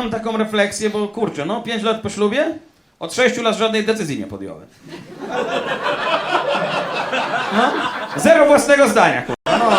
mam taką refleksję, bo kurczę, no 5 lat po ślubie, od 6 lat żadnej decyzji nie podjąłem. No, zero własnego zdania, kurwa. No.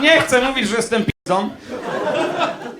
Nie chcę mówić, że jestem p***ą,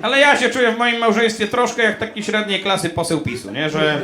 ale ja się czuję w moim małżeństwie troszkę jak taki średniej klasy poseł PiSu, nie? Że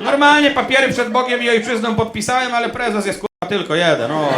normalnie papiery przed Bogiem i ojczyzną podpisałem, ale prezes jest kurwa tylko jeden. O.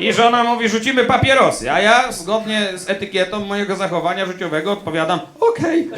I żona mówi, rzucimy papierosy, a ja zgodnie z etykietą mojego zachowania życiowego odpowiadam, okej.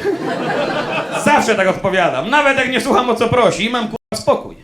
Zawsze tak odpowiadam, nawet jak nie słucham o co prosi i mam kurwa spokój.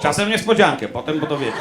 Czasem niespodziankę potem, bo to wiecie.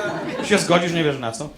Się zgodzisz, nie wiesz na co.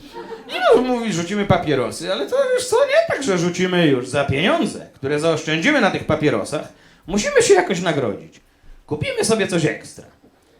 I no, mówi, rzucimy papierosy, ale to już co, nie tak, że rzucimy już za pieniądze, które zaoszczędzimy na tych papierosach. Musimy się jakoś nagrodzić. Kupimy sobie coś ekstra.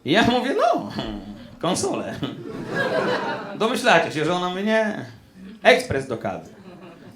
I ja mówię, no, hmm, konsolę. Domyślacie się, że ona mówi, nie, ekspres do kadry.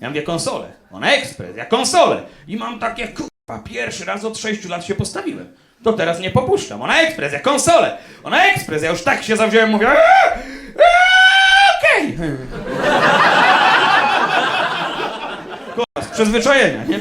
Ja mówię, konsolę. Ona ekspres, ja konsolę. I mam takie, kurwa, pierwszy raz od sześciu lat się postawiłem. To teraz nie popuszczam. Ona ekspres, ja konsolę. Ona ekspres, ja już tak się zawziąłem, mówię, "Eee, eee, okej. Kurwa, z przyzwyczajenia, nie?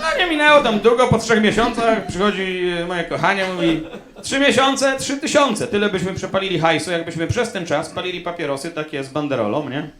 No nie minęło tam długo, po trzech miesiącach przychodzi moje kochanie, mówi trzy miesiące, trzy tysiące, tyle byśmy przepalili hajsu, jakbyśmy przez ten czas palili papierosy takie z banderolą, nie?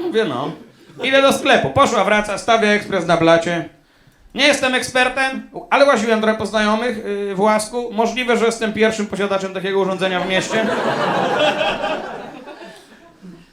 Mówię no, idę do sklepu, poszła, wraca, stawia ekspres na blacie. Nie jestem ekspertem, ale łaziłem trochę po znajomych yy, w Łasku. Możliwe, że jestem pierwszym posiadaczem takiego urządzenia w mieście.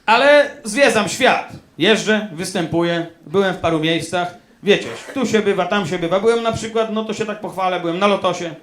Ale zwiedzam świat. Jeżdżę, występuję, byłem w paru miejscach. Wiecie, tu się bywa, tam się bywa. Byłem na przykład, no to się tak pochwalę, byłem na Lotosie.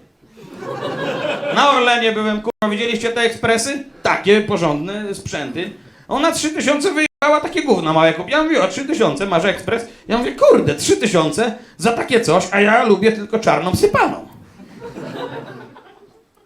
Na Orlenie byłem, kurwa, widzieliście te ekspresy? Takie porządne sprzęty. Ona 3000 wyjechała, takie gówna małe kupiła. Ja mówię, o 3000, masz ekspres? Ja mówię, kurde, 3000 za takie coś, a ja lubię tylko czarną sypaną.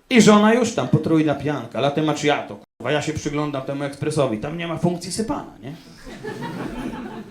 I żona już tam, potrójna pianka, latte macchiato, kurwa, ja się przyglądam temu ekspresowi, tam nie ma funkcji sypana, nie?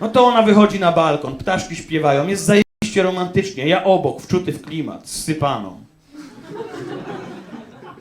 No to ona wychodzi na balkon, ptaszki śpiewają, jest zajebiście romantycznie, ja obok, wczuty w klimat, sypaną.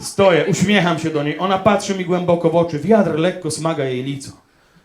Stoję, uśmiecham się do niej, ona patrzy mi głęboko w oczy, wiatr lekko smaga jej lico.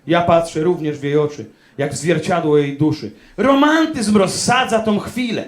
Ja patrzę również w jej oczy, jak w zwierciadło jej duszy. Romantyzm rozsadza tą chwilę.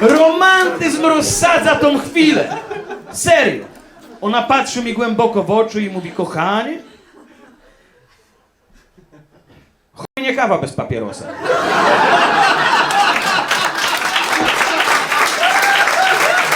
Romantyzm rozsadza tą chwilę. Serio. Ona patrzy mi głęboko w oczy i mówi, kochanie, chuj nie kawa bez papierosa.